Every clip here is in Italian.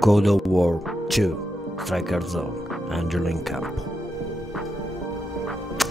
God of War 2 Striker Zone Angelo in campo.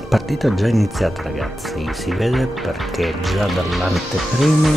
Partita già iniziata ragazzi si vede perché già dall'anteprima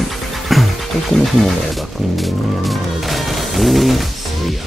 qualcuno si muoveva quindi noi andiamo a vedere lui via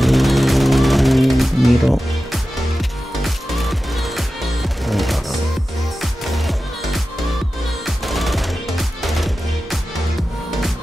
lui, Miro.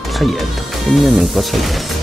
Sayed il mio amico Sayed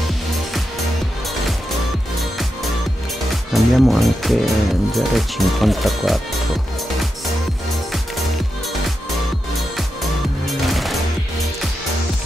abbiamo anche 0,54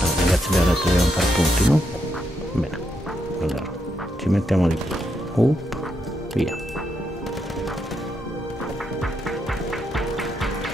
ah, ragazzi abbiamo detto dobbiamo fare punti no? bene allora ci mettiamo di qui. Up via.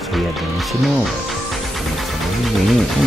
Sayed non si muove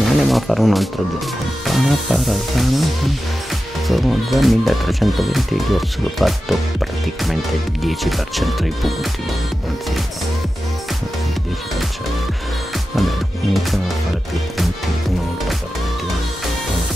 andiamo a fare un altro gioco sono già 1320 io ho solo fatto praticamente il 10% dei punti. Anzi il 10% va bene iniziamo a fare più punti volta per tutti allora,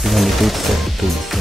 prima di tutto tu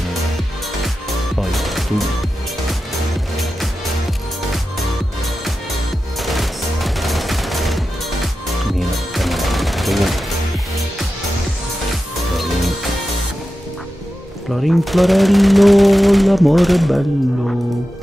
Florin Florello, l'amore bello.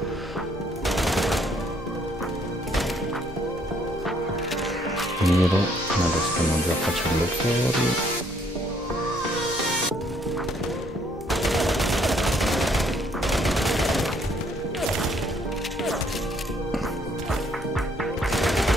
Nero, lo stanno già facendo fuori.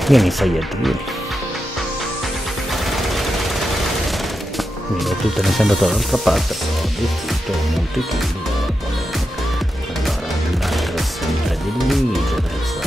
Vieni Sayed, vieni. Mira, tu te ne andato dall'altra parte, però ho molti kill. Allora, è sempre di lì, adesso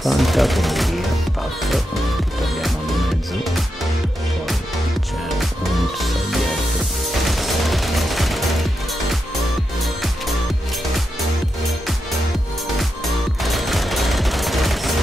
150, quindi via, pazzo, ti togliamo di mezzo. Poi c'è un saglietto.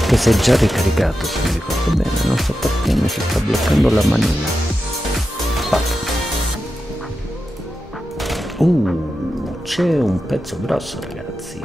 Che sei già ricaricato se mi ricordo bene, non so perché mi si sta bloccando la manina. Uh, c'è un pezzo grosso ragazzi.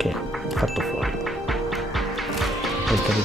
Ho fatto fuori. Vediamo.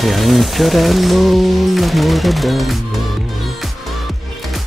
Siamo un fiorello, l'amore bello.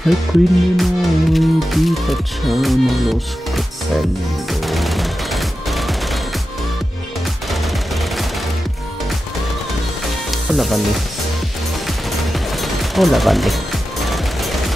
E quindi noi ti facciamo lo Oh nggak pandai. Oh nggak pandai.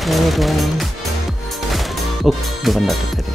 Oh dong. Oh bukan datuk tadi.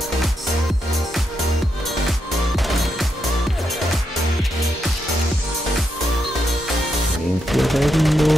Infierno,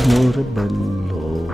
amore bello,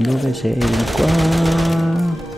no deseo qua?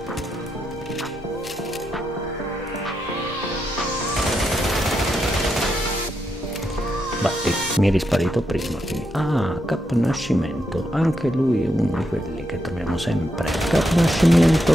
Batti, mi eri sparito prima. Quindi. Ah, Cap Nascimento. Anche lui è uno di quelli che troviamo sempre. Cap Nascimento.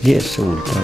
DS Ultra.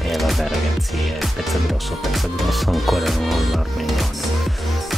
E eh, vabbè ragazzi, è pezzo grosso, pezzo grosso ancora non ho l'arma idonea.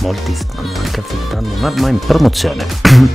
Molti stanno anche affittando un'arma in promozione.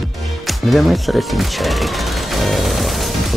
Dobbiamo essere sinceri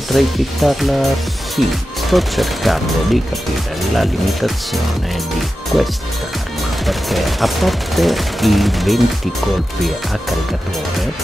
potrei fittarla sì. Sto cercando di capire la limitazione di quest'arma perché a parte i 20 colpi a caricatore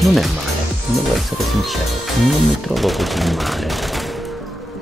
non è male devo essere sincero non mi trovo così male.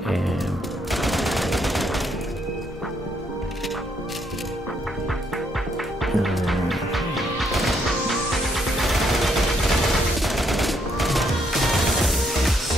Eh,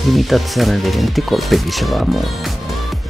limitazione dei 20 colpi dicevamo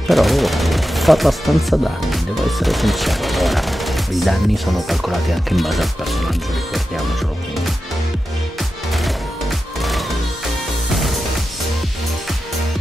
però fa abbastanza danni devo essere sincero. Ora i danni sono calcolati anche in base al personaggio ricordiamocelo quindi.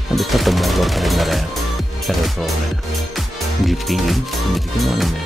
È stato un modo per prendere per errore. GP quindi non è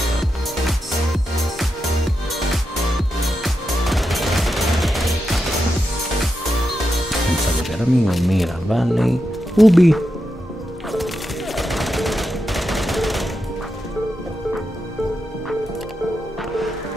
5.000 va nei ubi.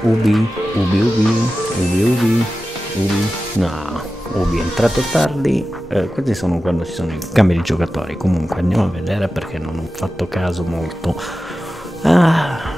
Ubi ubi ubi ubi ubi ubi. No ubi è entrato tardi. Eh, questi sono quando ci sono i cambi di giocatori. Comunque andiamo a vedere perché non ho fatto caso molto. Ah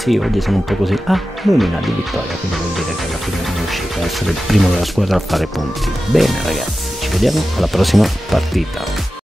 sì, oggi sono un po' così. Ah, lumina di vittoria, quindi vuol dire che alla fine non è riuscito a essere il primo della squadra a fare punti. Bene ragazzi, ci vediamo alla prossima partita.